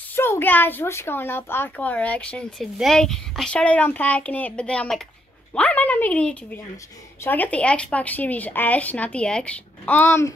So guys, what's going up? Aqua and today I started unpacking it, but then I'm like, why am I not making a YouTube video on this? So I got the Xbox Series S, not the X. Um,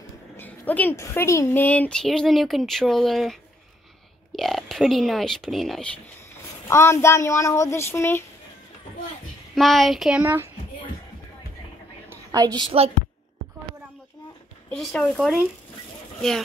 looking pretty mint. Here's the new controller. Yeah, pretty nice, pretty nice. Um, Dom, you want to hold this for me? What? My camera? Yeah. I just like record what I'm looking at. Is it still recording? Yeah.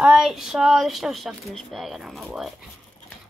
Alright, so there's still stuff in this bag. I don't know what.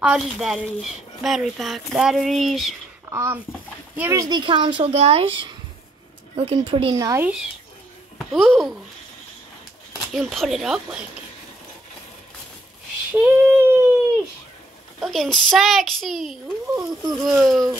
Oh, just batteries. Battery pack. Batteries. Um, here's the console, guys. Looking pretty nice. Ooh. You can put it up like. Sheesh. Looking sexy. Ooh.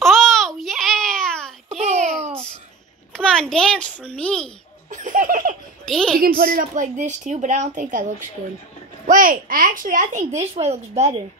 Oh, yeah. Dance. Come on, dance for me. Dance. You can put it up like this too, but I don't think that looks good. Wait, actually, I think this way looks better.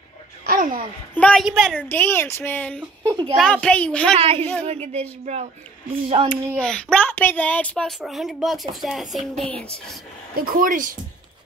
I don't know. Bro, you better dance, man. guys, Bro, I'll pay you guys, 100 million. look at this, bro. This is unreal. Bro, I'll pay the Xbox for 100 bucks if that thing dances. The cord is.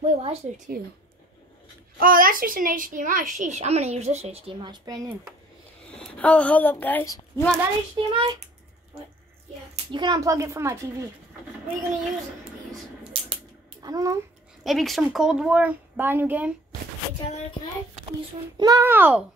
Wait, why is there two? Oh, that's just an HDMI. Sheesh, I'm gonna use this HDMI. It's brand new. Oh, hold up, guys. You want that HDMI? What? Yeah. You can unplug it from my TV. What are you going to use these? I don't know. Maybe some Cold War. Buy a new game. Hey, Tyler, can I use one? No.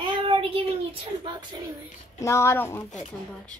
I've already given you 10 bucks anyways. No, I don't want that ten bucks.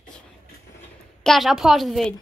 Guys, I'll pause the vid.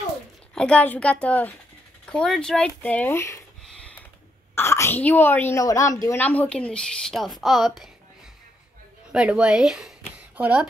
Oh. Hey guys, we got the cords right there. Ah, you already know what I'm doing. I'm hooking this stuff up right away. Hold up.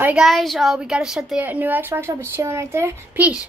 I already got my All right, guys, uh, we gotta set the new Xbox up. It's chilling right there. Peace.